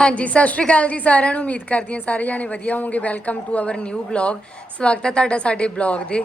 ਹਾਂਜੀ ਸਤਿ ਸ਼੍ਰੀ ਅਕਾਲ ਜੀ ਸਾਰਿਆਂ ਨੂੰ। ਉਮੀਦ ਕਰਦੀ ਹਾਂ ਸਾਰੇ ਜਾਣੇ ਵਧੀਆ ਹੋਵੋਗੇ। Welcome to our new blog ਸਵਾਗਤ ਹੈ ਤੁਹਾਡਾ ਸਾਡੇ ਬਲੌਗ ਦੇ।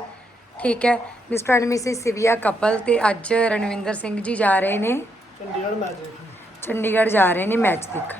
ਠੀਕ ਹੈ mister and missus Sivia couple ਤੇ ਅੱਜ ਰਣਵਿੰਦਰ ਸਿੰਘ ਜੀ ਜਾ ਰਹੇ ਨੇ। ਚੰਡੀਗੜ੍ਹ ਮੈਚ ਦੇਖਣ। ਚੰਡੀਗੜ੍ਹ ਜਾ ਰਹੇ ਨੇ ਮੈਚ ਦੇਖਣ।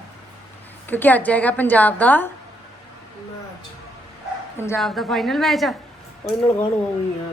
ਕਿਉਂਕਿ ਅੱਜ ਹੈਗਾ ਪੰਜਾਬ ਦਾ ਮੈਚ ਪੰਜਾਬ ਦਾ ਫਾਈਨਲ ਮੈਚ ਆ। ਫਾਈਨਲ ਖਾਣ ਹੋਈ ਹੈ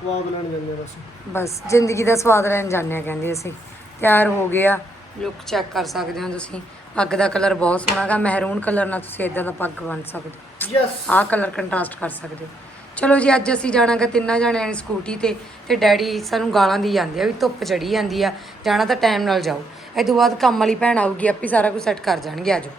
ਸਵਾਦ ਲੈਣ ਜਾਂਦੇ ਬਸ। ਬਸ ਜ਼ਿੰਦਗੀ ਦਾ ਸਵਾਦ ਲੈਣ ਜਾਂਦੇ ਆ ਕਹਿੰਦੇ ਅਸੀਂ। ਤਿਆਰ ਹੋ ਗਿਆ ਲੁੱਕ ਚੈੱਕ ਕਰ ਸਕਦੇ ਹੋ ਤੁਸੀਂ। ਪੱਗ ਦਾ ਕਲਰ ਬਹੁਤ ਸੋਹਣਾ ਗਾ ਮਹਿਰੂਨ ਕਲਰ ਨਾਲ ਤੁਸੀਂ ਇਦਾਂ ਦਾ ਪੱਗ ਬਣ ਸਕਦੇ ਹੋ। ਯੈਸ ਆਹ ਕਲਰ ਕੰਟਰਾਸਟ ਕਰ ਸਕਦੇ ਹੋ। ਚਲੋ ਜੀ ਅੱਜ ਅਸੀਂ ਜਾਣਾਗਾ ਤਿੰਨਾਂ ਜਣਿਆਂ ਨੇ ਸਕੂਟੀ ਤੇ ਤੇ ਡੈਡੀ ਸਾਨੂੰ ਗਾਲਾਂ ਦੀ ਜਾਂਦੇ ਆ ਵੀ ਧੁੱਪ ਚੜੀ ਜਾਂਦੀ ਆ ਜਾਣਾ ਤਾਂ ਟਾਈਮ ਨਾਲ ਜਾਓ। ਇਹ ਤੋਂ ਬਾਅਦ ਕੰਮ ਵਾਲੀ ਭੈਣ ਆਊਗੀ ਆਪੇ ਸਾਰਾ ਕੁਝ ਸੈੱਟ ਕਰ ਜਾਣਗੇ ਆਜੋ।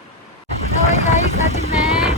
ਹੋਏ ਗਾਈਸ ਅੱਜ ਮੈਂ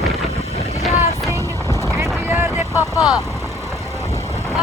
ਜੁਝਾਰ ਸਿੰਘ ਐਂਡ ਜੁਝਾਰ ਦੇ ਪਾਪਾ।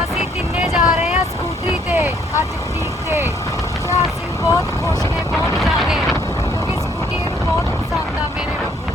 ਅਸੀਂ ਤਿੰਨੇ ਜਾ ਰਹੇ ਹਾਂ ਸਕੂਟਰੀ ਤੇ ਅੱਜ ਬੁਟੀਕ ਤੇ। ਜੁਝਾਰ ਸਿੰਘ ਬਹੁਤ ਖੁਸ਼ ਨੇ ਬਹੁਤ ਜ਼ਿਆਦੇ ਕਿਉਂਕਿ ਸਕੂਟੀ ਇਹਨੂੰ ਬਹੁਤ ਪਸੰਦ ਆ ਮੇਰੇ ਰੱਬੂ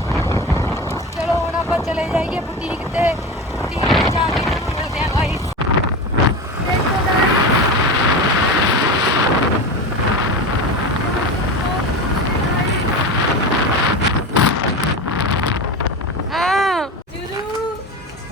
ਚਲੋ ਹੁਣ ਆਪਾਂ ਚਲੇ ਜਾਈਏ ਬੁਟੀਕ ਤੇ। ਬੁਟੀਕ ਤੇ ਜਾ ਕੇ ਤੁਹਾਨੂੰ ਮਿਲਦੇ ਹਾਂ ਗਾਈਸ ਦੇਖੋ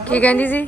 ਕੀ ਕਹਿੰਦੀ ਸੀ?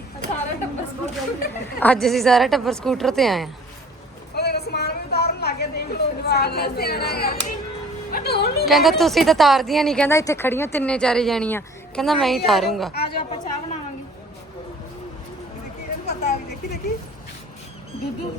ਅੱਜ ਅਸੀਂ ਸਾਰਾ ਟੱਬਰ ਸਕੂਟਰ ਤੇ ਕਹਿੰਦਾ ਤੁਸੀਂ ਤਾਂ ਤਾਰਦੀਆਂ ਨਹੀਂ ਕਹਿੰਦਾ ਇੱਥੇ ਖੜੀਆਂ ਤਿੰਨੇ ਚਾਰੇ ਜਾਣੀਆਂ। ਕਹਿੰਦਾ ਮੈਂ ਹੀ ਤਾਰੂੰਗਾ। ਆ ਜਾ ਆਪਾਂ ਚਾਹ ਬਣਾਵਾਂਗੇ। ਦੇਖੀ ਇਹਨੂੰ ਪਤਾ ਵੀ ਦੇਖੀ ਦੇਖੀ। ਦੁੱਧੂ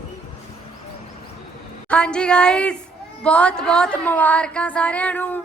ਹਾਂਜੀ ਗਾਇਸ ਬਹੁਤ ਬਹੁਤ ਮੁਬਾਰਕਾਂ ਸਾਰਿਆਂ ਨੂੰ।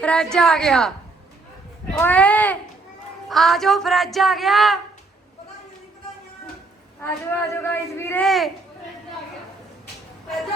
ਫਰਿੱਜ ਆ ਗਿਆ। ਓਏ ਆ ਜਾਓ ਫਰਿੱਜ ਆ ਗਿਆ। ਆ ਜਾਓ ਆ ਜਾਓ ਗਾਇਸ ਵੀਰੇ।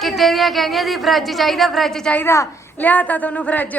ਕਿੱਦੇ ਦੀਆਂ ਕਹਿੰਦੀਆਂ ਸੀ ਫਰਿੱਜ ਚਾਹੀਦਾ ਫਰਿੱਜ ਚਾਹੀਦਾ। ਲਿਆਤਾ ਤੁਹਾਨੂੰ ਫਰਿੱਜ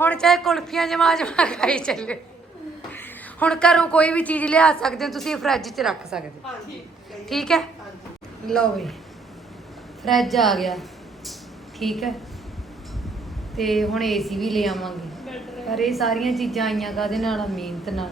ਹੁਣ ਚਾਹੇ ਕੁਲਫੀਆਂ ਜਮਾ ਜਮਾ ਖਾਈ ਚੱਲੇ। ਹੁਣ ਘਰੋਂ ਕੋਈ ਵੀ ਚੀਜ਼ ਲਿਆ ਸਕਦੇ ਹੋ ਤੁਸੀਂ ਫਰਿੱਜ 'ਚ ਰੱਖ ਸਕਦੇ ਠੀਕ ਹੈ? ਲਓ ਵੀ ਫਰਿੱਜ ਆ ਗਿਆ। ਠੀਕ ਹੈ? ਤੇ ਹੁਣ ਏਸੀ ਵੀ ਲੈ ਆਵਾਂਗੇ। ਪਰ ਇਹ ਸਾਰੀਆਂ ਚੀਜ਼ਾਂ ਆਈਆਂ ਕਾਦੇ ਨਾਲ? ਮਿਹਨਤ ਨਾਲ।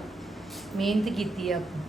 ਮਿਹਨਤ ਕੀਤੀ ਆ ਆਪਾਂ।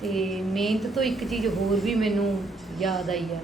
ਤੇ ਮਿਹਨਤ ਤੋਂ ਇੱਕ ਚੀਜ਼ ਹੋਰ ਵੀ ਮੈਨੂੰ ਯਾਦ ਆਈ ਆ।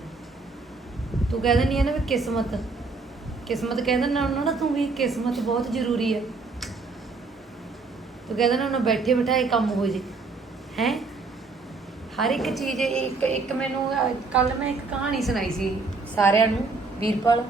ਤੂੰ ਕਹਿ ਦਿੰਦੀ ਆ ਨਾ ਵੀ ਕਿਸਮਤ। ਕਿਸਮਤ ਕਹਿੰਦਾ ਨਾ ਉਹਨਾਂ ਨਾ ਤੂੰ ਵੀ ਕਿਸਮਤ ਬਹੁਤ ਜ਼ਰੂਰੀ ਹੈ ਤੂੰ ਕਹਿੰਦਾ ਨਾ ਉਹਨਾਂ ਬੈਠੇ ਬਿਠਾਏ ਕੰਮ ਹੋ ਜੇ। ਹੈ? ਹਰ ਇੱਕ ਚੀਜ਼, ਇੱਕ ਇੱਕ ਮੈਨੂੰ, ਕੱਲ ਮੈਂ ਇੱਕ ਕਹਾਣੀ ਸੁਣਾਈ ਸੀ ਸਾਰਿਆਂ ਨੂੰ, ਵੀਰਪਾਲ।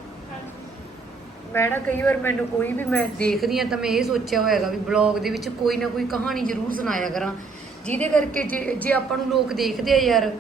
ਮੈਂ ਨਾ ਕਈ ਵਾਰ ਮੈਨੂੰ ਕੋਈ ਵੀ ਮੈਂ ਦੇਖਦੀ ਆ ਤਾਂ ਮੈਂ ਇਹ ਸੋਚਿਆ ਹੋਇਆਗਾ ਵੀ ਬਲੌਗ ਦੇ ਵਿੱਚ ਕੋਈ ਨਾ ਕੋਈ ਕਹਾਣੀ ਜ਼ਰੂਰ ਸੁਣਾਇਆ ਕਰਾਂ। ਜਿਹਦੇ ਕਰਕੇ ਜੇ ਜੇ ਆਪਾਂ ਨੂੰ ਲੋਕ ਦੇਖਦੇ ਆ ਯਾਰ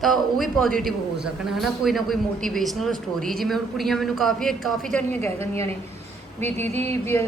ਤਾਂ ਉਹ ਵੀ ਪੋਜ਼ਿਟਿਵ ਹੋ ਸਕਣ, ਹਨਾ? ਕੋਈ ਨਾ ਕੋਈ ਮੋਟੀਵੇਸ਼ਨਲ ਸਟੋਰੀ ਜਿਵੇਂ ਹੁਣ ਕੁੜੀਆਂ ਮੈਨੂੰ ਕਾਫੀ ਕਾਫੀ ਜਾਣੀਆਂ ਕਹਿ ਦਿੰਦੀਆਂ ਨੇ ਵੀ ਦੀਦੀ ਵੀ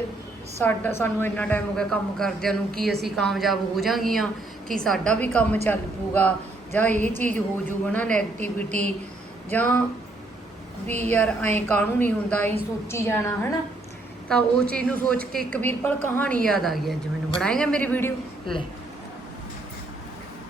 ਸਾਡਾ, ਸਾਨੂੰ ਇੰਨਾ ਟਾਈਮ ਹੋ ਗਿਆ ਕੰਮ ਕਰਦਿਆਂ ਨੂੰ, ਕੀ ਅਸੀਂ ਕਾਮਯਾਬ ਹੋ ਜਾਾਂਗੀਆਂ, ਕਿ ਸਾਡਾ ਵੀ ਕੰਮ ਚੱਲ ਪੂਗਾ ਜਾਂ ਇਹ ਚੀਜ਼ ਹੋ ਜੂਗਾ ਨਾ ਨੈਗੇਟਿਵਿਟੀ ਜਾਂ ਵੀ ਯਾਰ ਐਂ ਕਾਹਨੂੰ ਨਹੀਂ ਹੁੰਦਾ, ਐਂ ਸੋਚੀ ਜਾਣਾ, ਹਨਾ? ਤਾਂ ਉਹ ਚੀਜ਼ ਨੂੰ ਸੋਚ ਕੇ ਇੱਕ ਵੀਰਪਲ ਕਹਾਣੀ ਯਾਦ ਆ ਗਈ ਅੱਜ ਮੈਨੂੰ। ਬਣਾਏਗਾ ਮੇਰੀ ਵੀਡੀਓ ਲੈ।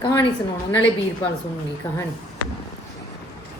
ਕਹਾਣੀ ਸੁਣਾਉਣਾ ਨਾਲੇ ਵੀਰਪਾਲ ਸੁਣੂਗੀ ਕਹਾਣੀ।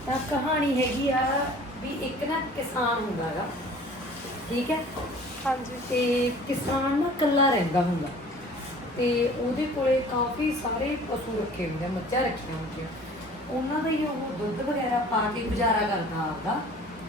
ਤਾਂ ਕਹਾਣੀ ਹੈਗੀ ਆ ਵੀ ਇੱਕ ਨਾ ਕਿਸਾਨ ਹੁੰਦਾਗਾ ਠੀਕ ਹੈ? ਹਾਂਜੀ। ਤੇ ਕਿਸਾਨ ਨਾ ਇਕੱਲਾ ਰਹਿੰਦਾ ਹੁੰਦਾ। ਤੇ ਉਹਦੇ ਕੋਲੇ ਕਾਫੀ ਸਾਰੇ ਪਸ਼ੂ ਰੱਖੇ ਹੁੰਦੇ ਆ ਮੱਝਾਂ ਰੱਖੀਆਂ ਹੁੰਦੀਆਂ। ਉਹਨਾਂ ਦਾ ਹੀ ਉਹ ਦੁੱਧ ਵਗੈਰਾ ਪਾ ਕੇ ਗੁਜ਼ਾਰਾ ਕਰਦਾ ਆਪਦਾ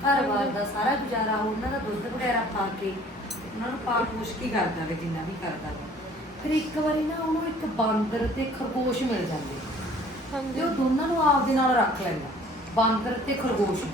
ਘਰ-ਬਾਰ ਦਾ ਸਾਰਾ ਗੁਜ਼ਾਰਾ ਉਹਨਾਂ ਦਾ ਦੁੱਧ ਵਗੈਰਾ ਪਾ ਕੇ ਉਹਨਾਂ ਨੂੰ ਪਾਲ ਪੋਸ਼ ਕੀ ਕਰਦਾ ਵੇ ਜਿੰਨਾ ਵੀ ਕਰਦਾ ਵਾ। ਫਿਰ ਇੱਕ ਵਾਰੀ ਨਾ ਉਹਨੂੰ ਇੱਕ ਬਾਂਦਰ ਤੇ ਖਰਗੋਸ਼ ਮਿਲ ਜਾਂਦੇ। ਤੇ ਹਾਂਜੀ ਉਹ ਦੋਨਾਂ ਨੂੰ ਆਪਦੇ ਨਾਲ ਰੱਖ ਲੈਂਦਾ। ਬਾਂਦਰ ਤੇ ਖਰਗੋਸ਼। ਨੂੰ।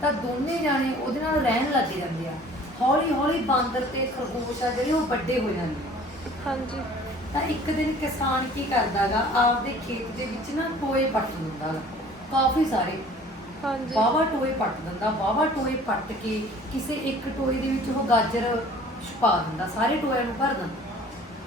ਤਾਂ ਦੋਨੇ ਜਾਣੇ ਉਹਦੇ ਨਾਲ ਰਹਿਣ ਲੱਗ ਜਾਂਦੇ ਆ। ਹੌਲੀ ਹੌਲੀ ਬਾਂਦਰ ਤੇ ਖਰਗੋਸ਼ ਆ ਜਿਹੜੇ ਉਹ ਵੱਡੇ ਹੋ ਜਾਂਦੇ ਆ। ਹਾਂਜੀ। ਤਾਂ ਇੱਕ ਦਿਨ ਕਿਸਾਨ ਕੀ ਕਰਦਾਗਾ ਆਪਦੇ ਖੇਤ ਦੇ ਵਿੱਚ ਨਾ ਟੋਏ ਪੱਟ ਦਿੰਦਾ ਗਾ, ਕਾਫੀ ਸਾਰੇ। ਹਾਂਜੀ। ਵਾਵਾ ਟੋਏ ਪੱਟ ਦਿੰਦਾ। ਵਾਵਾ ਟੋਏ ਪੱਟ ਕੇ ਕਿਸੇ ਇੱਕ ਟੋਏ ਦੇ ਵਿੱਚ ਉਹ ਗਾਜਰ ਛੁਪਾ ਦਿੰਦਾ। ਸਾਰੇ ਟੋਇਆਂ ਨੂੰ ਭਰ ਦਿੰਦਾ।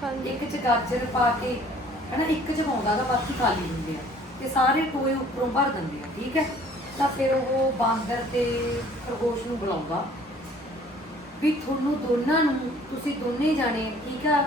ਹਾਂਜੀ ਇੱਕ ਚ ਗਾਜਰ ਪਾ ਕੇ, ਹਨਾ, ਇੱਕ ਚ ਪਾਉਂਦਾ ਗਾ ਬਾਕੀ ਖਾਲੀ ਹੁੰਦੇ ਆ। ਤੇ ਸਾਰੇ ਟੋਏ ਉੱਪਰੋਂ ਭਰ ਦਿੰਦੇ ਆ, ਠੀਕ ਹੈ? ਤਾਂ ਫਿਰ ਉਹ ਬਾਂਦਰ ਤੇ ਖਰਗੋਸ਼ ਨੂੰ ਬੁਲਾਉਂਦਾ ਵੀ ਤੁਹਾਨੂੰ ਦੋਨਾਂ ਨੂੰ, ਤੁਸੀਂ ਦੋਨੇ ਜਾਣੇ, ਠੀਕ ਆ,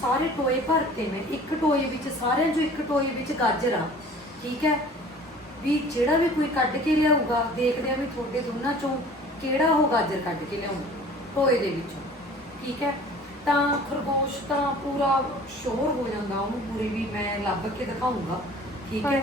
ਸਾਰੇ ਟੋਏ ਭਰ ਕੇ ਮੈਂ ਇੱਕ ਟੋਏ ਵਿੱਚ, ਸਾਰਿਆਂ ਚੋਂ ਇੱਕ ਟੋਏ ਵਿੱਚ ਗਾਜਰ ਆ, ਠੀਕ ਹੈ? ਵੀ ਜਿਹੜਾ ਵੀ ਕੋਈ ਕੱਢ ਕੇ ਲਿਆਊਗਾ, ਦੇਖਦੇ ਆ ਵੀ ਤੁਹਾਡੇ ਦੋਨਾਂ ਚੋਂ ਕਿਹੜਾ ਉਹ ਗਾਜਰ ਕੱਢ ਕੇ ਲਿਆਉਂਦਾ ਟੋਏ ਦੇ ਵਿੱਚੋਂ, ਠੀਕ ਹੈ? ਤਾਂ ਖਰਗੋਸ਼ ਤਾਂ ਪੂਰਾ ਸ਼ੋਰ ਹੋ ਜਾਂਦਾ ਉਹਨੂੰ ਪੂਰੀ ਵੀ ਮੈਂ ਲੱਭ ਕੇ ਦਿਖਾਉਂਗਾ ਠੀਕ ਹੈ?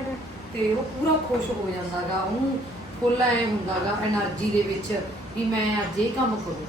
ਤੇ ਉਹ ਪੂਰਾ ਖੁਸ਼ ਹੋ ਜਾਂਦਾਗਾ ਉਹਨੂੰ ਫੁੱਲ ਐ ਹੁੰਦਾਗਾ એનર્ਜੀ ਦੇ ਵਿੱਚ ਵੀ ਮੈਂ ਅੱਜ ਇਹ ਕੰਮ ਕਰੂੰ।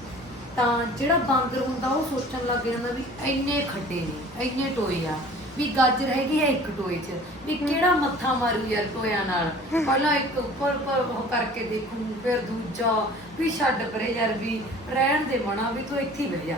ਤਾਂ ਜਿਹੜਾ ਬਾਂਦਰ ਹੁੰਦਾ ਉਹ ਸੋਚਣ ਲੱਗ ਜਾਂਦਾ ਵੀ ਇੰਨੇ ਖੱਡੇ ਨੇ ਇੰਨੇ ਟੋਏ ਆ ਵੀ ਗਾਜਰ ਹੈਗੀ ਹੈ ਇੱਕ ਟੋਏ 'ਚ ਵੀ ਕਿਹੜਾ ਮੱਥਾ ਮਾਰੂ ਯਾਰ ਟੋਇਆਂ ਨਾਲ? ਪਹਿਲਾਂ ਇੱਕ ਉੱਪਰ ਉੱਪਰ ਉਹ ਕਰਕੇ ਦੇਖੂ ਫਿਰ ਦੂਜਾ ਵੀ ਛੱਡ ਪਰੇ ਯਾਰ ਵੀ ਰਹਿਣ ਦੇ ਮਣਾ ਵੀ ਤੂੰ ਇੱਥੇ ਹੀ ਬਹਿ ਜਾ।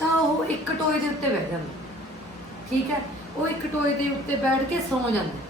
ਤਾਂ ਉਹ ਇੱਕ ਟੋਏ ਦੇ ਉੱਤੇ ਬਹਿ ਜਾਂਦਾ। ਠੀਕ ਹੈ? ਉਹ ਇੱਕ ਟੋਏ ਦੇ ਉੱਤੇ ਬੈਠ ਕੇ ਸੌਂ ਜਾਂਦਾ।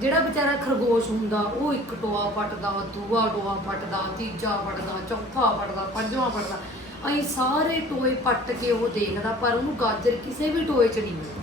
ਜਿਹੜਾ ਵਿਚਾਰਾ ਖਰਗੋਸ਼ ਹੁੰਦਾ ਉਹ ਇੱਕ ਟੋਆ ਪੱਟਦਾ ਦੂਆ ਟੋਆ ਪੱਟਦਾ ਤੀਜਾ ਪੱਟਦਾ ਚੌਥਾ ਪੱਟਦਾ ਪੰਜਵਾਂ ਪੱਟਦਾ। ਅਸੀਂ ਸਾਰੇ ਟੋਏ ਪੱਟ ਕੇ ਉਹ ਦੇਖਦਾ ਪਰ ਉਹਨੂੰ ਗਾਜਰ ਕਿਸੇ ਵੀ ਟੋਏ 'ਚ ਨਹੀਂ ਮਿਲਦੀ।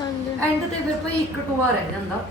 ਹਾਂਜੀ। ਐਂਡ ਤੇ ਫਿਰ ਭਈ ਇੱਕ ਟੋਆ ਰਹਿ ਜਾਂਦਾ।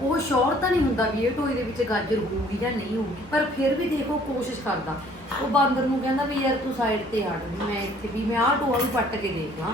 ਉਹ ਸ਼ੋਰ ਤਾਂ ਨਹੀਂ ਹੁੰਦਾ ਵੀ ਇਹ ਟੋਏ ਦੇ ਵਿੱਚ ਗਾਜਰ ਹੋਊਗੀ ਜਾਂ ਨਹੀਂ ਹੋਊਗੀ ਪਰ ਫਿਰ ਵੀ ਦੇਖੋ ਕੋਸ਼ਿਸ਼ ਕਰਦਾ। ਉਹ ਬਾਂਦਰ ਨੂੰ ਕਹਿੰਦਾ ਵੀ ਯਾਰ ਤੂੰ ਸਾਈਡ ਤੇ ਹਟ ਵੀ ਮੈਂ ਇੱਥੇ ਵੀ ਮੈਂ ਆਹ ਟੋਆ ਵੀ ਪੱਟ ਕੇ ਦੇਖਾਂ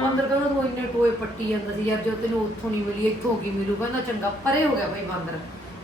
ਬਾਂਦਰ ਕਹਿੰਦਾ ਤੂੰ ਇੰਨੇ ਟੋਏ ਪੱਟੀ ਜਾਂਦਾ ਸੀ ਯਾਰ ਜੋ ਤੈਨੂੰ ਉੱਥੋਂ ਨਹੀਂ ਮਿਲੀ ਇੱਥੋਂ ਕੀ ਮਿਲੂ? ਕਹਿੰਦਾ ਚੰਗਾ ਪਰੇ ਹੋ ਗਿਆ ਬਈ ਬਾਂਦਰ।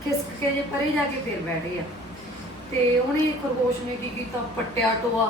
ਖਿਸਕ ਕੇ ਜੇ ਪਰੇ ਜਾ ਕੇ ਫਿਰ ਬੈਠ ਗਿਆ ਤੇ ਉਹਨੇ ਖਰਗੋਸ਼ ਨੇ ਕੀ ਕੀਤਾ? ਪੱਟਿਆ ਟੋਆ।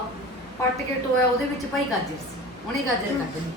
ਪੱਟ ਕੇ ਟੋਇਆ ਉਹਦੇ ਵਿੱਚ ਭਾਈ ਗਾਜਰ ਸੀ। ਉਹਨੇ ਗਾਜਰ ਕੱਢ ਲਈ।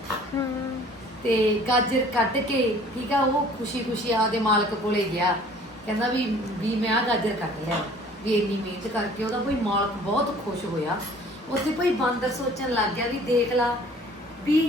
ਤੇ ਗਾਜਰ ਕੱਢ ਕੇ ਠੀਕ ਆ ਉਹ ਖੁਸ਼ੀ-ਖੁਸ਼ੀ ਆਪਦੇ ਮਾਲਕ ਕੋਲੇ ਗਿਆ। ਕਹਿੰਦਾ ਵੀ ਵੀ ਮੈਂ ਆ ਗਾਜਰ ਕੱਢ ਲਿਆ। ਵੀ ਇੰਨੀ ਮਿਹਨਤ ਕਰਕੇ ਉਹਦਾ ਕੋਈ ਮਾਲਕ ਬਹੁਤ ਖੁਸ਼ ਹੋਇਆ। ਉੱਥੇ ਭਈ ਬਾਂਦਰ ਸੋਚਣ ਲੱਗ ਗਿਆ ਵੀ ਦੇਖ ਲਾ ਵੀ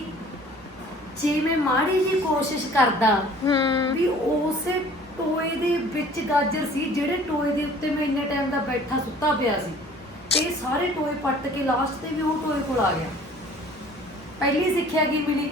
ਜੇ ਮੈਂ ਮਾੜੀ ਜੀ ਕੋਸ਼ਿਸ਼ ਕਰਦਾ ਵੀ ਉਸੇ ਟੋਏ ਦੇ ਵਿੱਚ ਗਾਜਰ ਸੀ ਜਿਹੜੇ ਟੋਏ ਦੇ ਉੱਤੇ ਮੈਂ ਇੰਨੇ ਟਾਈਮ ਦਾ ਬੈਠਾ ਸੁੱਤਾ ਪਿਆ ਸੀ ਤੇ ਸਾਰੇ ਟੋਏ ਪੱਟ ਕੇ ਲਾਸਟ ਤੇ ਵੀ ਉਹ ਟੋਏ ਕੋਲ ਆ ਗਿਆ। ਪਹਿਲੀ ਸਿੱਖਿਆ ਕੀ ਮਿਲੀ?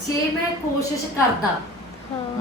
ਜੇ ਮੈਂ ਕੋਸ਼ਿਸ਼ ਕਰਦਾ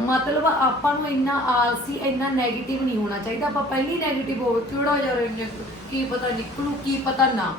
ਮਤਲਬ ਆਪਾਂ ਨੂੰ ਇੰਨਾ ਆਲਸੀ ਇੰਨਾ 네ਗੇਟਿਵ ਨਹੀਂ ਹੋਣਾ ਚਾਹੀਦਾ। ਆਪਾਂ ਪਹਿਲੀ 네ਗੇਟਿਵ ਹੋਵੇ ਕਿਹੜਾ ਯਾਰ ਇੰਨੇ ਕੀ ਪਤਾ ਨਿਕਲੂ ਕੀ ਪਤਾ ਨਾ।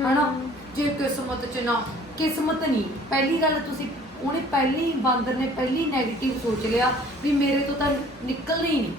ਹਨਾ? ਜੇ ਕਿਸਮਤ ਚ ਨਾ ਕਿਸਮਤ ਨਹੀਂ। ਪਹਿਲੀ ਗੱਲ ਤੁਸੀਂ ਉਹਨੇ ਪਹਿਲੀ ਬਾਂਦਰ ਨੇ ਪਹਿਲੀ 네ਗੇਟਿਵ ਸੋਚ ਲਿਆ ਵੀ ਮੇਰੇ ਤੋਂ ਤਾਂ ਨਿਕਲਣਾ ਹੀ ਨਹੀਂ।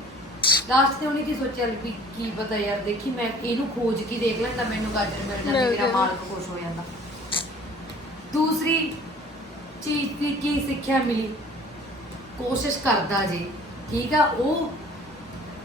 ਲਾਸਟ ਤੇ ਉਹਨੇ ਕੀ ਸੋਚਿਆ ਵੀ ਕੀ ਪਤਾ ਯਾਰ ਦੇਖੀ ਮੈਂ ਇਹਨੂੰ ਖੋਜ ਕੇ ਦੇਖ ਲੈਂਦਾ ਮੈਨੂੰ ਗਾਜਰ ਮਿਲ ਜਾਂਦੀ ਮੇਰਾ ਮਾਲਕ ਖੁਸ਼ ਹੋ ਜਾਂਦਾ। ਦੂਸਰੀ ਚੀਜ਼ ਦੀ ਕੀ ਸਿੱਖਿਆ ਮਿਲੀ? ਕੋਸ਼ਿਸ਼ ਕਰਦਾ ਜੇ ਠੀਕ ਆ ਉਹ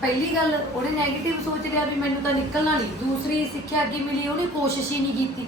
ਪਹਿਲੀ ਗੱਲ ਉਹਨੇ 네ਗੇਟਿਵ ਸੋਚ ਲਿਆ ਵੀ ਮੈਨੂੰ ਤਾਂ ਨਿਕਲਣਾ ਨਹੀਂ। ਦੂਸਰੀ ਸਿੱਖਿਆ ਕੀ ਮਿਲੀ ਉਹਨੇ ਕੋਸ਼ਿਸ਼ ਹੀ ਨਹੀਂ ਕੀਤੀ।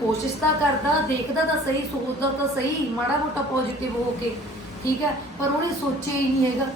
ਕੋਸ਼ਿਸ਼ ਤਾਂ ਕਰਦਾ ਦੇਖਦਾ ਤਾਂ ਸਹੀ ਸੋਚਦਾ ਤਾਂ ਸਹੀ ਮਾੜਾ ਮੋਟਾ ਪੋਜ਼ਿਟਿਵ ਹੋ ਕੇ ਠੀਕ ਹੈ ਪਰ ਉਹਨੇ ਸੋਚਿਆ ਹੀ ਨਹੀਂ ਹੈਗਾ।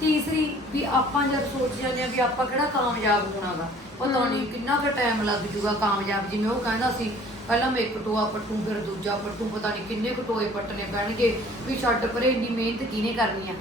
ਤੀਸਰੀ ਵੀ ਆਪਾਂ ਜਦ ਸੋਚ ਜਾਂਦੇ ਆ ਵੀ ਆਪਾਂ ਕਿਹੜਾ ਕਾਮਯਾਬ ਹੋਣਾਗਾ ਪਤਾ ਨਹੀਂ ਕਿੰਨਾ ਕੁ ਟਾਈਮ ਲੱਗ ਜੂਗਾ ਕਾਮਯਾਬ ਜਿਵੇਂ ਉਹ ਕਹਿੰਦਾ ਸੀ ਪਹਿਲਾਂ ਮੈਂ ਇੱਕ ਟੋਆ ਪੱਟੂ ਫਿਰ ਦੂਜਾ ਪੱਟੂ ਪਤਾ ਨਹੀਂ ਕਿੰਨੇ ਕੁ ਟੋਏ ਪੱਟਣੇ ਪੈਣਗੇ ਵੀ ਛੱਡ ਪਰੇ ਇੰਨੀ ਮਿਹਨਤ ਕਿਹਨੇ ਕਰਨੀ ਆ?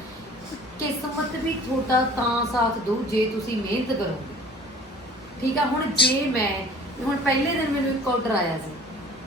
ਕਿਸਮਤ ਵੀ ਤੁਹਾਡਾ ਤਾਂ ਸਾਥ ਦਊ ਜੇ ਤੁਸੀਂ ਮਿਹਨਤ ਕਰੋਗੇ ਠੀਕ ਆ ਹੁਣ ਜੇ ਮੈਂ ਹੁਣ ਪਹਿਲੇ ਦਿਨ ਮੈਨੂੰ ਇੱਕ ਆਰਡਰ ਆਇਆ ਸੀ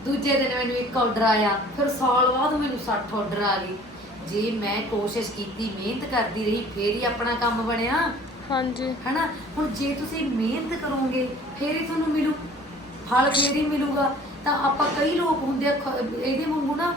ਦੂਜੇ ਦਿਨ ਮੈਨੂੰ ਇੱਕ ਆਰਡਰ ਆਇਆ ਫਿਰ ਸਾਲ ਬਾਅਦ ਮੈਨੂੰ 60 ਆਰਡਰ ਆ ਗਏ ਜੇ ਮੈਂ ਕੋਸ਼ਿਸ਼ ਕੀਤੀ ਮਿਹਨਤ ਕਰਦੀ ਰਹੀ ਫੇਰ ਹੀ ਆਪਣਾ ਕੰਮ ਬਣਿਆ। ਹਾਂਜੀ। ਹਨਾ? ਹੁਣ ਜੇ ਤੁਸੀਂ ਮਿਹਨਤ ਕਰੋਗੇ ਫੇਰ ਹੀ ਤੁਹਾਨੂੰ ਮਿਲੂ ਫਲ ਫੇਰ ਹੀ ਮਿਲੂਗਾ। ਤਾਂ ਆਪਾਂ ਕਈ ਲੋਕ ਹੁੰਦੇ ਆ ਖ- ਇਹਦੇ ਵਾਂਗੂ ਨਾ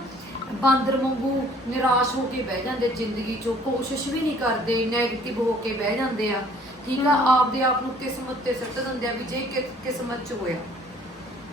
ਬਾਂਦਰ ਵਾਂਗੂ ਨਿਰਾਸ਼ ਹੋ ਕੇ ਬਹਿ ਜਾਂਦੇ ਜ਼ਿੰਦਗੀ 'ਚੋਂ ਕੋਸ਼ਿਸ਼ ਵੀ ਨਹੀਂ ਕਰਦੇ 네ਗੇਟਿਵ ਹੋ ਕੇ ਬਹਿ ਜਾਂਦੇ ਆ। ਠੀਕ ਆ ਆਪਦੇ ਆਪ ਨੂੰ ਕਿਸਮਤ ਤੇ ਸੁੱਟ ਦਿੰਦੇ ਆ ਵੀ ਜੇ ਕਿ- ਕਿਸਮਤ 'ਚ ਹੋਇਆ।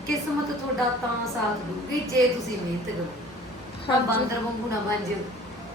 ਕਿਸਮਤ ਤੁਹਾਡਾ ਤਾਂ ਸਾਥ ਦੂਗੀ ਜੇ ਤੁਸੀਂ ਮਿਹਨਤ ਕਰੋ। ਤਾਂ। ਬਾਂਦਰ ਵਾਂਗੂ ਨਾ ਬਣ ਜਿਓ।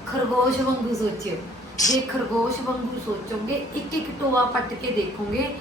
ਖਰਗੋਸ਼ ਵਾਂਗੂ ਸੋਚਿਓ। ਜੇ ਖਰਗੋਸ਼ ਵਾਂਗੂ ਸੋਚੋਗੇ ਇੱਕ ਇੱਕ ਟੋਆ ਪੱਟ ਕੇ ਦੇਖੋਗੇ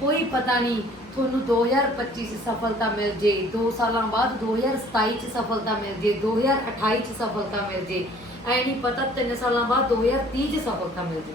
ਕੋਈ ਪਤਾ ਨਹੀਂ ਤੁਹਾਨੂੰ 2025 ਚ ਸਫਲਤਾ ਮਿਲ ਜੇ 2 ਸਾਲਾਂ ਬਾਅਦ 2027 ਚ ਸਫਲਤਾ ਮਿਲ ਜੇ 2028 ਚ ਸਫਲਤਾ ਮਿਲ ਜੇ। ਐ ਨਹੀਂ ਪਤਾ 3 ਸਾਲਾਂ ਬਾਅਦ 2030 ਚ ਸਫਲਤਾ ਮਿਲ ਜੇ।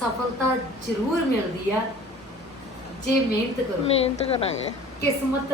ਸਫਲਤਾ ਜ਼ਰੂਰ ਮਿਲਦੀ ਆ। ਜੇ ਮਿਹਨਤ ਕਰੋ। ਮਿਹਨਤ ਕਰਾਂਗੇ। ਕਿਸਮਤ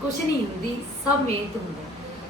ਕੁਛ ਨਹੀਂ ਹੁੰਦੀ ਸਭ ਮਿਹਨਤ ਹੁੰਦਾ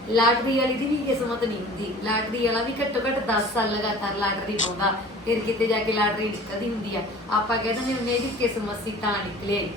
ਲਾਟਰੀ ਵਾਲੀ ਦੀ ਵੀ ਕਿਸਮਤ ਨਹੀਂ ਹੁੰਦੀ। ਲਾਟਰੀ ਵਾਲਾ ਵੀ ਘੱਟੋ ਘੱਟ 10 ਸਾਲ ਲਗਾਤਾਰ ਲਾਟਰੀ ਪਾਉਂਦਾ ਫਿਰ ਕਿਤੇ ਜਾ ਕੇ ਲਾਟਰੀ ਨਿਕਲਦੀ ਹੁੰਦੀ ਆ। ਆਪਾਂ ਕਹਿੰਦੇ ਨੇ ਉਹਨੇ ਇਹਦੀ ਕਿਸਮਤ ਸੀ ਤਾਂ ਨਿਕਲਿਆ ਈ।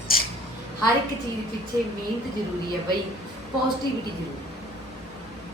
ਹਰ ਇੱਕ ਚੀਜ਼ ਪਿੱਛੇ ਮਿਹਨਤ ਜ਼ਰੂਰੀ ਹੈ ਬਈ ਪੋਜ਼ਿਟਿਵਿਟੀ ਜ਼ਰੂਰੀ ਹੈ।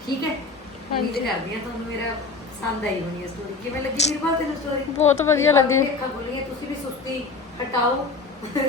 ਠੀਕ ਹੈ? ਉਮੀਦ ਹਾਂਜੀ। ਕਰਦੀ ਹਾਂ ਤੁਹਾਨੂੰ ਮੇਰਾ ਪਸੰਦ ਆਈ ਹੋਣੀ ਹੈ ਸਟੋਰੀ ਕਿਵੇਂ ਲੱਗੀ ਵੀਰਪਾਲ ਤੈਨੂੰ ਸਟੋਰੀ ਬਹੁਤ ਵਧੀਆ ਲੱਗੀ। ਅੱਖਾਂ ਖੋਲੀਆਂ ਤੁਸੀਂ ਵੀ ਸੁਸਤੀ ਹਟਾਓ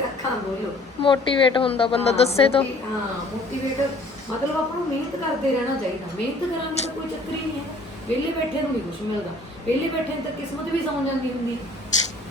ਅੱਖਾਂ ਖੋਲੋ। ਮੋਟੀਵੇਟ ਹੁੰਦਾ ਬੰਦਾ ਹਾਂ, ਦੱਸੇ ਤੋਂ। ਮੋਟੀ- ਹਾਂ ਮੋਟੀਵੇਟ ਮਤਲਬ ਆਪਾਂ ਨੂੰ ਮਿਹਨਤ ਕਰਦੇ ਰਹਿਣਾ ਚਾਹੀਦਾ। ਮਿਹਨਤ ਕਰਾਂਗੇ ਤਾਂ ਕੋਈ ਚੱਕਰ ਹੀ ਨਹੀਂ ਹੈ। ਵਿਹਲੇ ਬੈਠੇ ਨੂੰ ਨਹੀਂ ਕੁਝ ਮਿਲਦਾ। ਵਿਹਲੇ ਬੈਠੇ ਨੂੰ ਤਾਂ ਕਿਸਮਤ ਵੀ ਸੌਂ ਜਾਂਦੀ ਹੁੰਦੀ।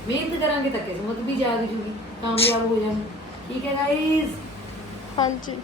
ਮਿਹਨਤ ਕਰਾਂਗੇ ਤਾਂ ਕਿਸਮਤ ਵੀ ਜਾਗ ਜੂਗੀ ਕਾਮਯਾਬ ਹੋ ਜਾਵਾਂਗੇ ਠੀਕ ਹੈ ਗਾਇਜ਼ ਹਾਂਜੀ।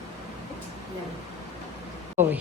ਹੋਵੇ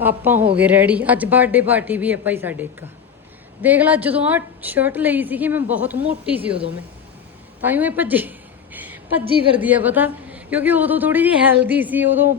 ਆਪਾਂ ਹੋ ਗਏ ਰੈਡੀ ਅੱਜ ਬਰਥਡੇ ਪਾਰਟੀ ਵੀ ਹੈ ਭਾਈ ਸਾਡੇ ਇੱਕ। ਦੇਖ ਲੈ ਜਦੋਂ ਆ ਸ਼ਰਟ ਲਈ ਸੀਗੀ ਮੈਂ ਬਹੁਤ ਮੋਟੀ ਸੀ ਉਦੋਂ ਮੈਂ। ਤਾਂ ਹੀ ਇਹ ਭੱਜੀ ਭੱਜੀ ਫਿਰਦੀ ਆ ਪਤਾ? ਕਿਉਂਕਿ ਉਦੋਂ ਥੋੜੀ ਜਿਹੀ ਹੈਲਦੀ ਸੀ ਉਦੋਂ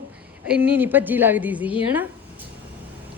ਇੰਨੀ ਨਹੀਂ ਭੱਜੀ ਲੱਗਦੀ ਸੀਗੀ ਹੈਨਾ?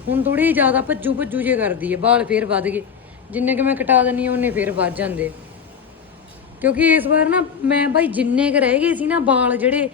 ਹੁਣ ਥੋੜੀ ਜ਼ਿਆਦਾ ਭੱਜੂ ਭੱਜੂ ਜੇ ਕਰਦੀ ਹੈ ਵਾਲ ਫੇਰ ਵੱਧ ਗਏ। ਜਿੰਨੇ ਕਿ ਮੈਂ ਕਟਾ ਦਿੰਨੀ ਉਹਨੇ ਫੇਰ ਵੱਧ ਜਾਂਦੇ। ਕਿਉਂਕਿ ਇਸ ਵਾਰ ਨਾ ਮੈਂ ਭਾਈ ਜਿੰਨੇ ਕ ਰਹਿ ਗਏ ਸੀ ਨਾ ਵਾਲ ਜਿਹੜੇ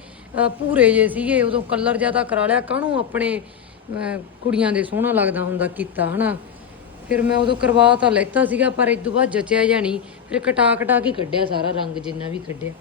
ਭੂਰੇ ਜੇ ਸੀਗੇ ਉਦੋਂ ਕਲਰ ਜ਼ਿਆਦਾ ਕਰਾ ਲਿਆ। ਕਾਹਨੂੰ ਆਪਣੇ ਕੁੜੀਆਂ ਦੇ ਸੋਹਣਾ ਲੱਗਦਾ ਹੁੰਦਾ ਕੀਤਾ ਹਨਾ? ਫਿਰ ਮੈਂ ਉਦੋਂ ਕਰਵਾ ਤਾਂ ਲੈਤਾ ਸੀਗਾ ਪਰ ਇਦੋਂ ਬਾਅਦ ਜਚਿਆ ਜਾਣੀ ਫਿਰ ਕਟਾ ਕਟਾ ਕੇ ਕੱਢਿਆ ਸਾਰਾ ਰੰਗ ਜਿੰਨਾ ਵੀ ਕੱਢਿਆ।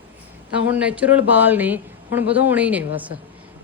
ਤਾਂ ਹੁਣ ਨੇਚਰਲ ਵਾਲ ਨੇ ਹੁਣ ਵਧਾਉਣੇ ਹੀ ਨੇ ਬਸ।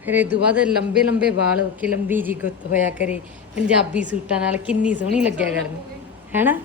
ਫਿਰ ਇਦੋਂ ਬਾਅਦ ਲੰਬੇ ਲੰਬੇ ਵਾਲ ਕਿ ਲੰਬੀ ਜੀ ਗੁੱਤ ਹੋਇਆ ਕਰੇ। ਪੰਜਾਬੀ ਸੂਟਾਂ ਨਾਲ ਕਿੰਨੀ ਸੋਹਣੀ ਲੱਗਿਆ ਕਰਨੀ। ਹੈਨਾ?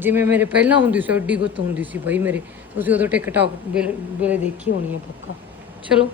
ਜਿਵੇਂ ਮੇਰੇ ਪਹਿਲਾਂ ਹੁੰਦੀ ਸੀ ਏਡੀ ਗੁੱਤ ਹੁੰਦੀ ਸੀ ਬਈ ਮੇਰੇ। ਤੁਸੀਂ ਉਦੋਂ ਟਿਕਟੌਕ ਵੇਲੇ ਦੇਖੀ ਹੋਣੀ ਹੈ ਪੱਕਾ। ਚਲੋ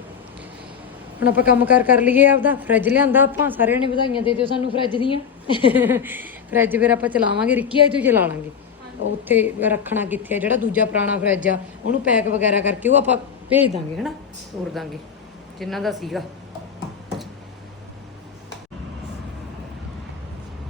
ਹੁਣ ਆਪਾਂ ਕੰਮ ਕਾਰ ਕਰ ਲਈਏ ਆਪਦਾ। ਫ੍ਰਿਜ ਲਿਆਂਦਾ ਆਪਾਂ ਸਾਰਿਆਂ ਨੇ ਵਧਾਈਆਂ ਦੇ ਦਿਓ ਸਾਨੂੰ ਫ੍ਰਿਜ ਦੀਆਂ। ਫ੍ਰਿਜ ਫਿਰ ਆਪਾਂ ਚਲਾਵਾਂਗੇ ਰਿੱਕੀ ਆਈ ਤੋਂ ਚਲਾ ਲਾਂਗੇ। ਉੱਥੇ ਰੱਖਣਾ ਕਿੱਥੇ ਆ? ਜਿਹੜਾ ਦੂਜਾ ਪੁਰਾਣਾ ਫ੍ਰਿਜ ਆ ਉਹਨੂੰ ਪੈਕ ਵਗੈਰਾ ਕਰਕੇ ਉਹ ਆਪਾਂ ਭੇਜ ਦਾਂਗੇ ਹਨਾ? ਤੋਰ ਦਾਂਗੇ ਜਿੰਨਾ ਦਾ ਸੀਗਾ।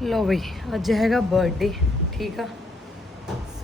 ਲਓ ਬਈ ਅੱਜ ਹੈਗਾ ਬਰਥਡੇ ਠੀਕ ਆ?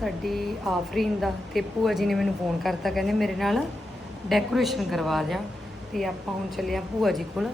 ਸਾਡੀ ਆਫਰੀਨ ਦਾ ਤੇ ਭੂਆ ਜੀ ਨੇ ਮੈਨੂੰ ਫੋਨ ਕਰਤਾ, ਕਹਿੰਦੇ ਮੇਰੇ ਨਾਲ ਡੈਕੋਰੇਸ਼ਨ ਕਰਵਾ ਜਾ ਤੇ ਆਪਾਂ ਹੁਣ ਚੱਲੇ ਆ ਭੂਆ ਜੀ ਕੋਲ।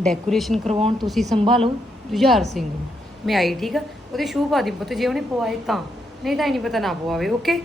ਡੈਕੋਰੇਸ਼ਨ ਕਰਵਾਉਣ, ਤੁਸੀਂ ਸੰਭਾਲੋ, ਜੁਝਾਰ ਸਿੰਘ ਨੂੰ। ਮੈਂ ਆਈ, ਠੀਕ ਆ? ਉਹਦੇ ਸ਼ੂ ਪਾ ਦੀ ਪੁੱਤ, ਜੇ ਉਹਨੇ ਪਵਾਏ ਤਾਂ। ਨਹੀਂ ਤਾਂ ਹੀ ਨਹੀਂ ਪਤਾ ਨਾ ਪਵਾਵੇ ਓਕੇ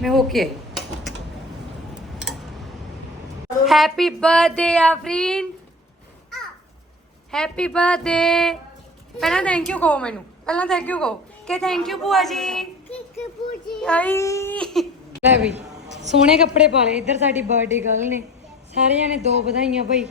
ਮੈਂ ਹੋ ਕੇ ਆਈ। Happy birthday Afreen happy birthday ਪਹਿਲਾਂ ਥੈਂਕ ਯੂ ਕਹੋ ਮੈਨੂੰ। ਪਹਿਲਾਂ ਥੈਂਕ ਯੂ ਕਹੋ। ਕਿ ਥੈਂਕ ਯੂ ਭੂਆ ਜੀ। ਆਈ। ਲੈ ਵੀ ਸੋਹਣੇ ਕੱਪੜੇ ਪਾ ਲਏ ਇੱਧਰ ਸਾਡੀ ਬਰਥਡੇ ਗਰਲ ਨੇ। ਸਾਰੇ ਜਣੇ ਦੋ ਵਧਾਈਆਂ ਭਾਈ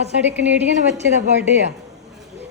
ਅੱਜ ਸਾਡੇ ਕੈਨੇਡੀਅਨ ਬੱਚੇ ਦਾ ਬਰਥਡੇ ਆ।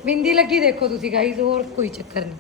ਬਿੰਦੀ ਲੱਗੀ ਦੇਖੋ ਤੁਸੀਂ ਗਾਈਜ਼ ਹੋਰ ਕੋਈ ਚੱਕਰ ਨਹੀਂ।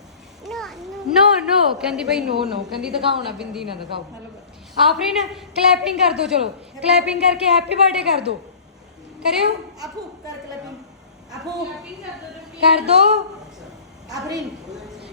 ਨੋ ਨੋ ਕਹਿੰਦੀ ਭਾਈ ਨੋ ਨੋ ਕਹਿੰਦੀ ਦਿਖਾਓ ਨਾ ਬਿੰਦੀ ਨਾ ਦਿਖਾਓ। ਆਫਰੀਨ ਕਲੈਪਿੰਗ ਕਰ ਦਿਓ ਚਲੋ। ਕਲੈਪਿੰਗ ਕਰਕੇ ਹੈਪੀ ਬਰਥਡੇ ਕਰ ਦਿਓ ਕਰਿਓ। ਆਪੂ ਕਰ ਕਲੈਪਿੰਗ ਆਪੂ। ਕਰ ਦੋ। ਆਫਰੀਨ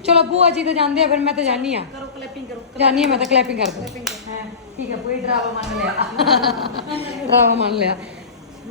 ਚਲੋ ਭੂਆ ਜੀ ਤਾਂ ਜਾਂਦੇ ਆ ਫਿਰ ਮੈਂ ਤਾਂ ਜਾਣੀ ਆ। ਕਰੋ ਕਲੈਪਿੰਗ ਕਰੋ ਜਾਣੀ ਆ ਮੈਂ ਤਾਂ ਕਲੈਪਿੰਗ ਕਰ ਦੂੰ ਹਾਂ ਠੀਕ ਹੈ ਕੋਈ ਡਰਾਵਾ ਮੰਨ ਲਿਆ। ਡਰਾਵਾ ਮੰਨ ਲਿਆ।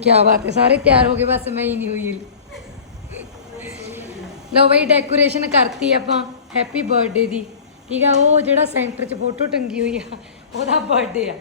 ਕੀ ਬਾਤ ਹੈ ਸਾਰੇ ਤਿਆਰ ਹੋ ਗਏ ਬਸ ਮੈਂ ਹੀ ਨਹੀਂ ਹੋਈ। ਲਓ ਬਈ ਡੈਕੋਰੇਸ਼ਨ ਕਰਤੀ ਆਪਾਂ ਹੈਪੀ ਬਰਥਡੇ ਦੀ। ਠੀਕ ਆ ਉਹ ਜਿਹੜਾ ਸੈਂਟਰ 'ਚ ਫੋਟੋ ਟੰਗੀ ਹੋਈ ਆ ਉਹਦਾ ਬਰਥਡੇ ਆ।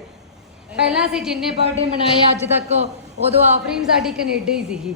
ਪਹਿਲਾਂ ਅਸੀਂ ਜਿੰਨੇ ਬਰਥਡੇ ਮਨਾਏ ਅੱਜ ਤੱਕ ਉਦੋਂ ਆਫਰੀਨ ਸਾਡੀ ਕੈਨੇਡਾ ਹੀ ਸੀਗੀ।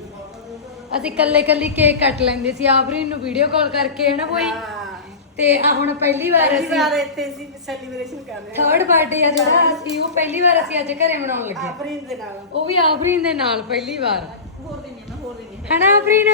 ਅਸੀਂ ਇਕੱਲੇ ਇਕੱਲੀ ਕੇਕ ਕੱਟ ਲੈਂਦੇ ਸੀ ਆਫਰੀਨ ਨੂੰ ਵੀਡੀਓ ਕਾਲ ਕਰਕੇ ਹਨਾ ਕੋਈ ਤੇ ਆ ਹੁਣ ਪਹਿਲੀ ਵਾਰ ਪਹਿਲੀ ਅਸੀਂ ਵਾਰ ਇੱਥੇ ਸੀ ਸੈਲੀਬ੍ਰੇਸ਼ਨ ਕਰ ਰਹੇ ਥਰਡ ਬਰਥਡੇ ਆ ਜਿਹੜਾ ਅਸੀਂ ਉਹ ਪਹਿਲੀ ਵਾਰ ਅਸੀਂ ਅੱਜ ਘਰੇ ਮਨਾਉਣ ਲੱਗੇ। ਆਫਰੀਨ ਦੇ ਨਾਲ। ਉਹ ਵੀ ਆਫਰੀਨ ਦੇ ਨਾਲ ਪਹਿਲੀ ਵਾਰ। ਹੋਰ ਦਿਨ ਨਾ ਹੋਰ ਦਿਨ ਹੈਨਾ ਆਫਰੀਨ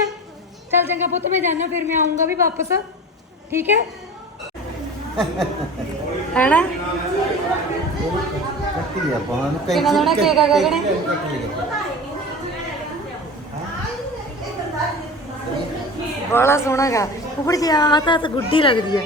ਚੱਲ ਚੰਗਾ ਪੁੱਤ ਮੈਂ ਜਾਣਾ ਫਿਰ ਮੈਂ ਆਉਂਗਾ ਵੀ ਵਾਪਸ। ਠੀਕ ਹੈ? ਹੈਨਾ? ਕੱਟੀ ਆਪਾਂ ਨੂੰ ਕਿੰਨਾ ਸੋਹਣਾ ਕੇਕ ਆ ਗਗਨੇ ਬੜਾ ਸੋਹਣਾ ਗਾ ਉਪਰ ਜੀ ਆ ਤਾਂ ਗੁੱਡੀ ਲੱਗਦੀ ਹੈ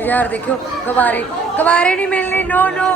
ਯਾਰ ਦੇਖਿਓ ਗਵਾਰੇ ਗਵਾਰੇ ਨਹੀਂ ਮਿਲਨੇ ਨੋ ਨੋ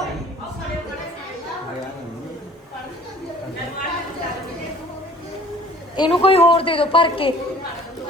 ਇਹਨੂੰ ਕੋਈ ਹੋਰ ਦੇ ਦਿਓ ਭਰ ਕੇ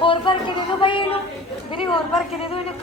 ਹੋਰ ਭਰ ਕੇ ਦੇ ਦਿਓ ਭਾਈ ਇਹਨੂੰ ਮੇਰੀ ਹੋਰ ਭਰ ਕੇ ਦੇ ਦਿਓ ਇਹਨੂੰ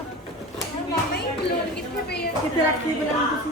ਕਿੱਥੇ ਰੱਖੀ ਬਣਾ ਤੁਸੀਂ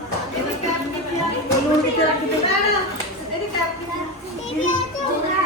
ਬਲੂਨ ਕਿੱਥੇ ਰੱਖੀ ਤੇ ਆ ਹੈਗੀ ਹੈ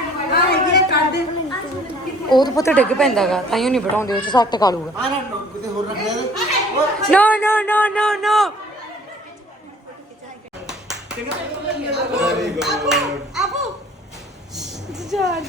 ਉਹ ਤਾਂ ਪੁੱਤ ਡਿੱਗ ਪੈਂਦਾਗਾ ਤਾਈਓ ਨਹੀਂ ਬੜਾਉਂਦੇ ਉਹ ਚ ਸੱਟ ਖਾ ਲੂਗਾ ਆ ਨਾ ਕਿਤੇ ਹੋਰ ਰੱਖ ਲਿਆ ਤੇ ਨੋ ਨੋ ਨੋ ਨੋ ਨੋ ਆਪੂ ਯਾਰ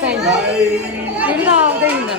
ਪੈਂਦਾ ਇਹਦਾ ਆਪਦਾ ਹੀ ਹੁੰਦਾ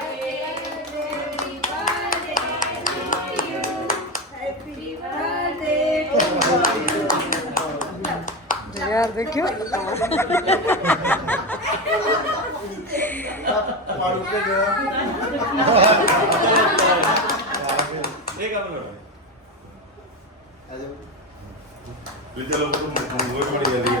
ਵੀ ਚਲੋ ਮੋੜ ਮੜੀ ਜਾਂਦੀ ਹੈ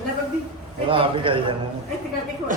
ਲੈ ਬੱਬੀ। ਉਹਦਾ ਆਪ ਹੀ ਕਰੀ ਜਾਣਾ ਇੱਥੇ ਕਰਕੇ ਖਵਾ।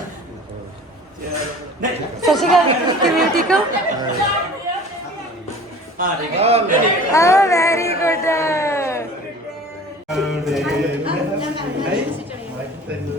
ਸਤਿ ਸ਼੍ਰੀ ਅਕਾਲ ਕਿਵੇਂ ਹੋ? ਠੀਕ ਹੋ? ਹਾਂ ਠੀਕ ਆ। ਵੈਰੀ ਗੁੱਡ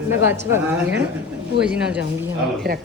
ਮੈਂ ਬਾਅਦ ਚ ਭਾਗੂਗੀ ਹੈ ਨਾ? ਭੂਆ ਜੀ ਨਾਲ ਜਾਊਂਗੀ ਹਾਂ ਰੱਖ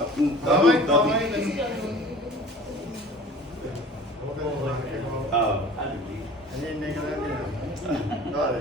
ਹਾਂ ਅਜੇ ਇੰਨੇ ਕਰਾਂ ਆ। ਰੇ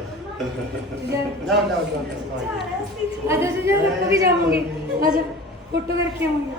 ਜਾ ਜਾ ਜਾ ਆਜਾ ਸੁਜਾ ਰੱਖ ਵੀ। ਜਾਵਾਂਗੇ ਆਜਾ ਫੋਟੋ ਕਰਕੇ ਆਉਂਗੀ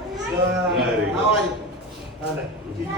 ਆਓ ਆਜੀ ਆ ਲੈ ਜੀ ਜੀ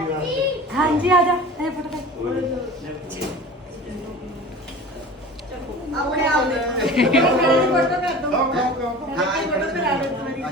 ਹਾਂਜੀ ਆ ਜਾ ਇਹ ਫੋਟੋ ਕਰ ਆਪਣੇ ਆਪ ਦੇ ਫੋਟੋ ਕਰ ਦੋ ਆਓ ਆਓ ਆਓ ਹਾਂ ਫੋਟੋ ਕਰਾ ਲਓ ਮੇਰੀ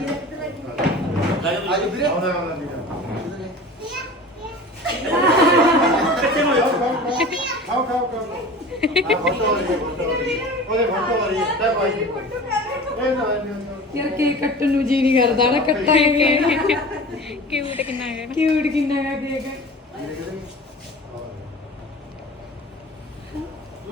ਆਜੀ ਵੀਰੇ ਆਉਂਦਾ ਆਉਂਦਾ। ਵੀਰੇ ਆਓ ਖਾਓ ਖਾਓ ਆ ਫੋਟੋ ਵਾਲੀ ਹੈ, ਫੋਟੋ ਵਾਲੀ ਹੈ। ਉਹਦੇ ਫੋਟੋ ਵਾਲੀ ਹੈ, ਤਾਂ ਕੋਈ ਇਹ ਨਾ ਯਾਰ ਕੇਕ ਕੱਟਣ ਨੂੰ ਜੀ ਨਹੀਂ ਕਰਦਾ ਨਾ ਕੱਟਾਂਗੇ ਕਿਊਟ ਕਿੰਨਾ ਹੈਗਾ? ਕਿਊਟ ਕਿੰਨਾ ਹੈ ਕੇਕ?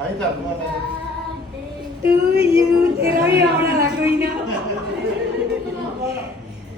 ਹਾਈ ਦੂੰਗਾ ਟੂ ਯੂ ਤੇਰਾ ਵੀ ਆਉਣ ਵਾਲਾ ਕੋਈ ਨਾ।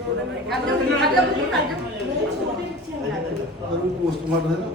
ਉਹਨੂੰ ਪੋਸਟ ਮਾਰ ਦੇ ਨਾ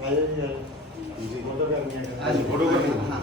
ਆਇਆ ਯਾਰ ਜੀ ਫੋਟੋ ਕਰਨੀ ਹੈ। ਅੱਜ ਫੋਟੋ ਕਰਨੀ ਹਾਂ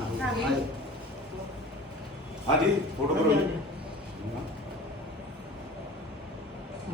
ਹਾਂਜੀ ਫੋਟੋ ਕਰੋ।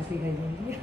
ਅਸੀਂ ਗਏ ਜੀ।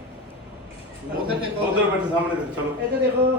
ਉਧਰ ਤੇ ਉਧਰ ਬੈਠੇ ਸਾਹਮਣੇ ਤੇ ਚਲੋ। ਇੱਧਰ ਦੇਖੋ।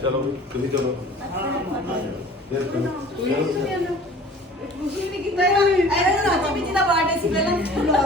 ਚਲੋ ਵੀ, ਤੁਸੀਂ ਚਲੋ ਫਿਰ ਚਲੋ। ਨਹੀਂ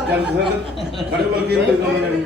ਚੱਲ ਫਿਰ ਖੜੇ ਹੋ ਕੇ ਤੇ ਦੋਨੇ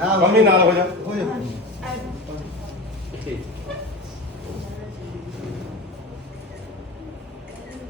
ਹਾਂ ਮੰਮੀ ਨਾਲ ਹੋ ਜਾ ਹੋ ਜਾ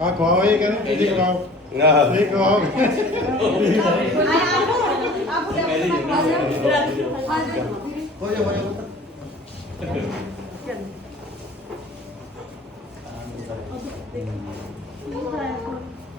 ਆ ਖਵਾਓ ਇਹ ਕਹਿੰਦੇ ਇਹ ਖਵਾਓ ਆਹ ਇਹ ਖਵਾਓ ਹੋ ਜਾ ਹੋ ਜਾ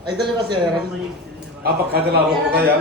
ਇਧਰਲੇ ਪਾਸੇ ਆ ਯਾਰ ਆ ਪੱਖਾ ਚਲਾ ਲਓ ਪਤਾ ਯਾਰ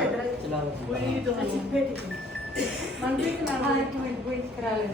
ਹਾਂ ਇੱਕ ਮਿੰਟ ਕੋਈ ਕਰਾ ਲੈ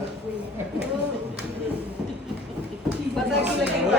ਪਤਾ ਕੀ ਲੱਗੇਗਾ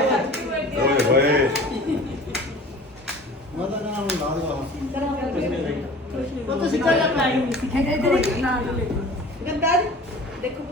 ਓਏ ਹੋਏ ਮੈਂ ਤਾਂ ਕਹਾਂ ਹੁਣ ਲਾ ਦੇਗਾ ਉਹ ਤੁਸੀਂ ਕੋਈ ਅਪਲਾਈ ਨਹੀਂ ਇੱਧਰ ਦੇਖ। ਗੰਦਾ ਜੀ। ਦੇਖੋ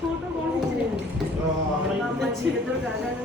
ਫੋਟੋ ਕੌਣ ਖਿੱਚ ਰਿਹਾ? ਬੱਚੀ ਇੱਧਰ ਜਾ ਰਿਹਾ ਇੱਕ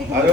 ਕਰ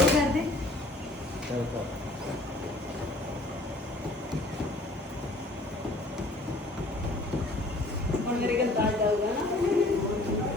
ਹੁਣ ਮੇਰੇ ਜਾਊਗਾ ਨਾ।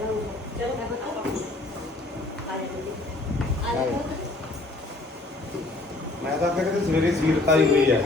ਮੈਂ ਤਾਂ ਕਹਿੰਦਾ ਸਵੇਰੇ ਸੀਰ ਹੋਈ ਆ।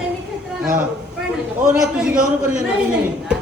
ਹਾਂ। ਉਹ ਨਾ ਤੁਸੀਂ ਕਹਾਂ ਨੂੰ ਕਰੀ ਜਾਂਦੇ ਨਹੀਂ ਨਹੀਂ।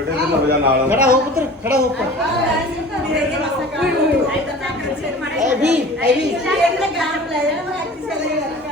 ਬੇਟੇ ਤੂੰ ਲੱਗ ਜਾ ਨਾਲ ਖੜਾ ਹੋ ਪੁੱਤਰ ਖੜਾ ਹੋ ਉੱਪਰ। ਇਹ ਵੀ ਇਹ ਵੀ।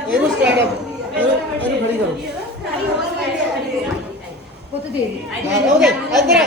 ਇਹਨੂੰ ਸਟੈਂਡ ਅਪ ਇਹਨੂੰ ਖੜੀ ਕਰੋ। ਪੁੱਤ ਦੇ ਦੇ ਉਹਦੇ ਇੱਧਰ ਆ।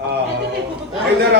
ਆ ਇਧਰ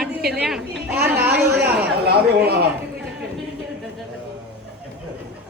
ਆਪਣੇ ਖਾਣ ਕੇ ਲਿਆਣ ਆ ਨਾਲ ਹੋ ਜਾ ਲਾ ਦੇ ਹੁਣ ਆ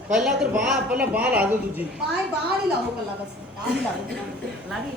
ਪਹਿਲਾਂ ਤੇ ਬਾਹ ਪਹਿਲਾਂ ਬਾਹ ਲਾ ਦੋ ਦੂਜੀ। ਬਾਹਰ ਬਾਹਰ ਹੀ ਲਾਓ ਕੱਲਾ ਬਸ। ਆਹ ਹੀ ਲਾ ਦੋ। ਲਾ ਦੀ।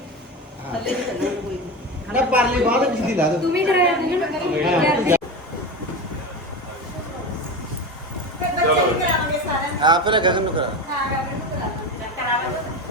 ਥੱਲੇ ਨਹੀਂ ਚੱਲਣਾ ਕੋਈ ਨਾ ਪਰਲੀ ਬਾਹ ਤੇ ਦੂਜੀ ਲਾ ਦੋ। ਤੂੰ ਵੀ ਕਰਾਇਆ ਸੀ ਨਾ ਦੇ। ਫਿਰ ਵੀ ਕਰਾਵਾਂਗੇ ਸਾਰਿਆਂ ਹਾਂ ਫਿਰ ਗਗਨ ਨੂੰ ਕਰਾ।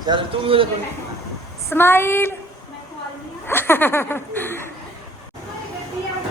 ਚੱਲ ਤੂੰ ਵੀ ਹੋ ਜਾ ਸਮਾਈਲ।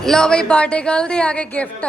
ਲਓ ਬਈ ਬਰਥਡੇ ਗਰਲ ਦੇ ਆ ਗਏ ਗਿਫਟ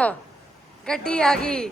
ਗੱਡੀ ਆ ਗਈ।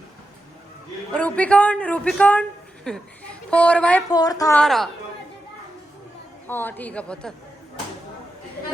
ਰੂਪੀਕੌਣ ਰੂਪੀਕੌਣ 4x4 ਥਾਰ। ਆ ਹਾਂ, ਠੀਕ ਆ ਪੁੱਤ।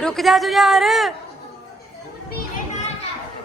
ਰੁਕ ਜਾ ਤੂੰ ਯਾਰ।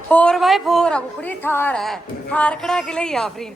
4x4 ਆ ਬੁਕੜੀ ਥਾਰ ਹੈ। ਥਾਰ ਕਢਾ ਕੇ ਲਈ ਆਫਰੀਨ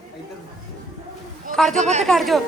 ਕਰ ਜੋ ਪੁੱਤ ਕਰ ਜੋ।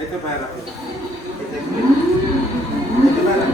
ਇੱਥੇ ਪੈਰ ਰੱਖ ਇੱਥੇ ਇੱਥੇ ਪੈਰ ਰੱਖ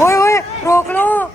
ਓਏ ਓਏ ਰੋਕ ਲਓ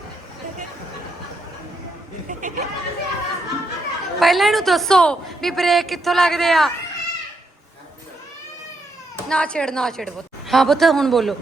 ਪਹਿਲਾਂ ਇਹਨੂੰ ਦੱਸੋ ਵੀ ਬ੍ਰੇਕ ਕਿੱਥੋਂ ਲੱਗਦੇ ਆ। ਨਾ ਛੇੜ ਨਾ ਛੇੜ ਪੁੱਤ। ਹਾਂ ਪੁੱਤ, ਹੁਣ ਬੋਲੋ।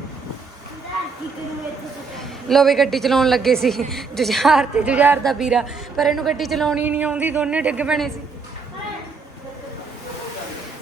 ਲੋ ਵੀ ਗੱਡੀ ਚਲਾਉਣ ਲੱਗੇ ਸੀ। ਜੁਝਾਰ ਤੇ ਜੁਝਾਰ ਦਾ ਵੀਰਾ, ਪਰ ਇਹਨੂੰ ਗੱਡੀ ਚਲਾਉਣੀ ਨਹੀਂ ਆਉਂਦੀ, ਦੋਨੇ ਡਿੱਗ ਪੈਣੇ ਸੀ।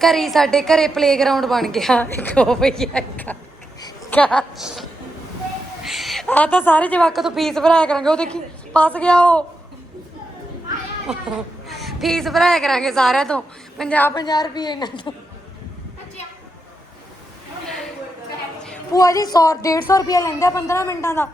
ਘਰੀ ਸਾਡੇ ਘਰੇ ਪਲੇਗਰਾਉਂਡ ਬਣ ਗਿਆ। ਇੱਕ ਹੋ ਭਈਆ, ਇੱਕ ਆ। ਤਾਂ ਸਾਰੇ ਜਵਾਕਾਂ ਤੋਂ ਫੀਸ ਭਰਾਇਆ ਕਰਾਂਗੇ, ਉਹ ਦੇਖੀ, ਫਸ ਗਿਆ ਉਹ। ਫੀਸ ਭਰਾਇਆ ਕਰਾਂਗੇ ਸਾਰਿਆਂ ਤੋਂ। 50 50 ਰੁਪਏ ਇਹਨਾਂ ਤੋਂ। ਭੂਆ ਜੀ 100 150 ਰੁਪਏ ਲੈਂਦਾ 15 ਮਿੰਟਾਂ ਦਾ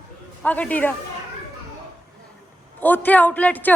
ਆ ਗੱਡੀ ਦਾ। ਉੱਥੇ ਆਊਟਲੈਟ 'ਚ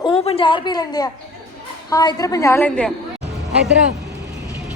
ਉਹ 50 ਰੁਪਏ ਲੈਂਦੇ ਆ। ਹਾਂ, ਇੱਧਰ 50 ਲੈਂਦੇ ਆ। ਇੱਧਰ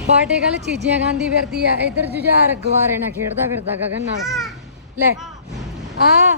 ਬਾਟੇ ਕੱਲ ਚੀਜ਼ੀਆਂ ਖਾਂਦੀ ਫਿਰਦੀ ਆ। ਇੱਧਰ ਜੁਝਾਰ ਗਵਾਰੇ ਨਾਲ ਖੇਡਦਾ ਫਿਰਦਾ ਗਗਨ ਨਾਲ। ਲੈ, ਆ।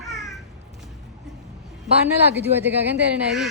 ਬੰਨ ਲੱਗ ਜੂ ਅੱਜ ਗਗਨ ਤੇਰੇ ਨਾਲ ਇਹਦੀ।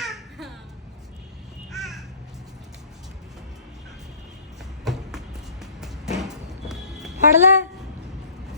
ਫੜ ਲੈ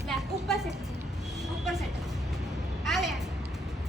ਲੈ ਉੱਪਰ ਸੈੱਟ ਉੱਪਰ ਸੈੱਟ ਆ ਲੈ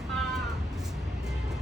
ਹਾਂ।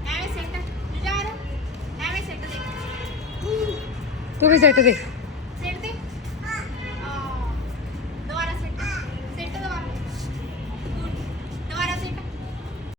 ਐਵੇਂ ਸੈੱਟ ਜੁਝਾਰ ਐਵੇਂ ਸੈੱਟ ਦੇ ਤੂੰ ਵੀ ਸਿੱਟ ਦੇ